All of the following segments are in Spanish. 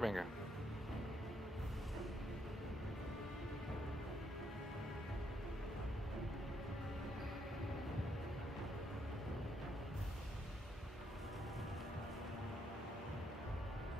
venga.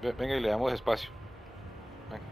Ve- Venga y le damos espacio. Venga.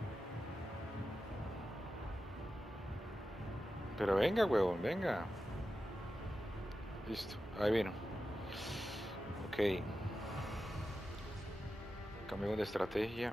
Pero venga, huevón, venga. Listo, ahí vino. Ok. De estrategia.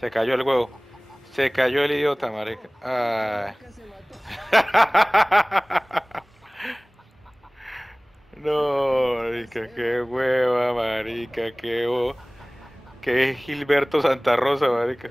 Se cayó el huevo. Se cayó el idiota, marica. No, marica, qué hueva, marica, qué bo... Qué Gilberto Santa Rosa, marica.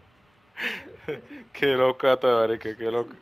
Qué locata, marica, qué loca.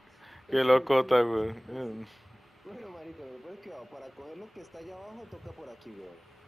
Qué locota, güey. Bueno, marica, pero pues que para coger lo que está allá abajo toca por aquí, weón.